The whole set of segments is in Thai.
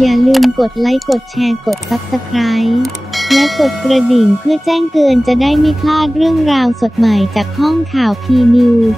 อย่าลืมกดไลค์ กดแชร์ กด Subscribe และกดกระดิ่งเพื่อแจ้งเตือนจะได้ไม่พลาดเรื่องราวสดใหม่จากห้องข่าว P News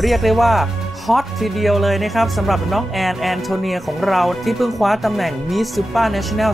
เรียกได้ว่าฮอตทีเดียวเลยนะครับสำหรับน้องแอนแอนโทเนียของเราที่เพิ่งคว้าตำแหน่ง Miss Super National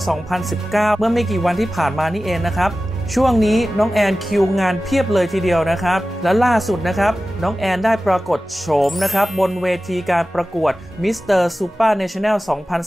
2019 เมื่อไม่กี่วันที่ผ่านมานี่เองนะครับ ช่วงนี้น้องแอนคิวงานเพียบเลยทีเดียวนะครับ และล่าสุดนะครับ น้องแอนได้ปรากฏโฉมนะครับบนเวทีการประกวด Mr. Super National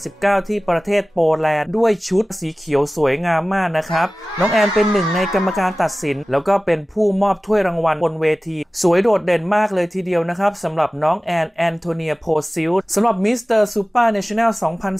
2019 ที่ประเทศโปแลนด์ด้วยชุดสีเขียวสวยงามมากนะครับ น้องแอนเป็นหนึ่งในกรรมการตัดสิน แล้วก็เป็นผู้มอบถ้วยรางวัลบนเวที สวยโดดเด่นมากเลยทีเดียวนะครับสำหรับน้องแอนแอนโทเนียโพซิลสำหรับ Mr. Super National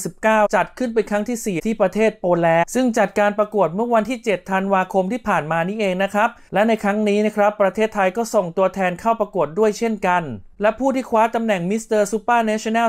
2019 จัดขึ้นเป็นครั้งที่ 4 ที่ประเทศโปแลนด์ซึ่งจัดการประกวดเมื่อวันที่ 7 ธันวาคมที่ผ่านมานี่เองนะครับและในครั้งนี้นะครับประเทศไทยก็ส่งตัวแทนเข้าประกวดด้วยเช่นกัน และผู้ที่คว้าตำแหน่ง Mister Supranational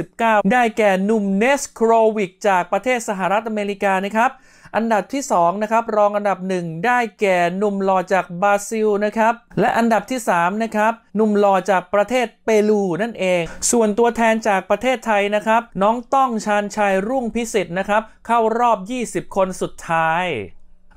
2019 ได้แก่หนุ่มเนสโครวิกจากประเทศสหรัฐอเมริกานะครับ อันดับที่ 2 นะครับ รองอันดับ 1 ได้แก่หนุ่มหล่อจากบราซิลนะครับ และอันดับที่ 3 นะครับ หนุ่มหล่อจากประเทศเปรูนั่นเอง ส่วนตัวแทนจากประเทศไทยนะครับ น้องต้องชานชัยรุ่งพิสิทธิ์นะครับ เข้ารอบ 20 คนสุดท้าย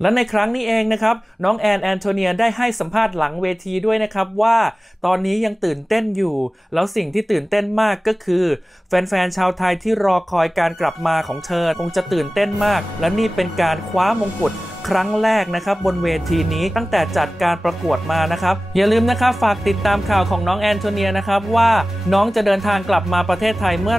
และในครั้งนี้เองนะครับ น้องแอนแอนโทเนียได้ให้สัมภาษณ์หลังเวทีด้วยนะครับว่าตอนนี้ยังตื่นเต้นอยู่ แล้วสิ่งที่ตื่นเต้นมากก็คือ แฟนๆชาวไทยที่รอคอยการกลับมาของเธอคงจะตื่นเต้นมาก และนี่เป็นการคว้ามงกุฎครั้งแรกนะครับบนเวทีนี้ตั้งแต่จัดการประกวดมานะครับ อย่าลืมนะครับฝากติดตามข่าวของน้องแอนโทเนียนะครับว่าน้องจะเดินทางกลับมาประเทศไทยเมื่อ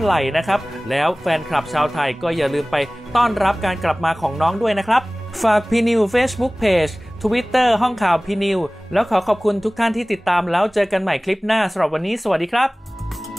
ไหร่นะครับ แล้วแฟนคลับชาวไทยก็อย่าลืมไปต้อนรับการกลับมาของน้องด้วยนะครับ ฝากพีนิว Facebook Page Twitter ห้องข่าวพีนิว แล้วขอขอบคุณทุกท่านที่ติดตามแล้วเจอกันใหม่คลิปหน้าสำหรับวันนี้สวัสดีครับ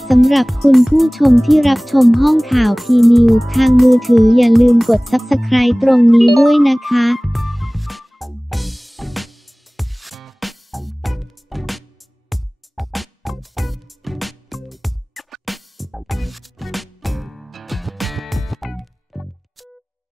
สำหรับคุณผู้ชมที่รับชมห้องข่าวพีนิวทางมือถืออย่าลืมกด Subscribe ตรงนี้ด้วยนะคะ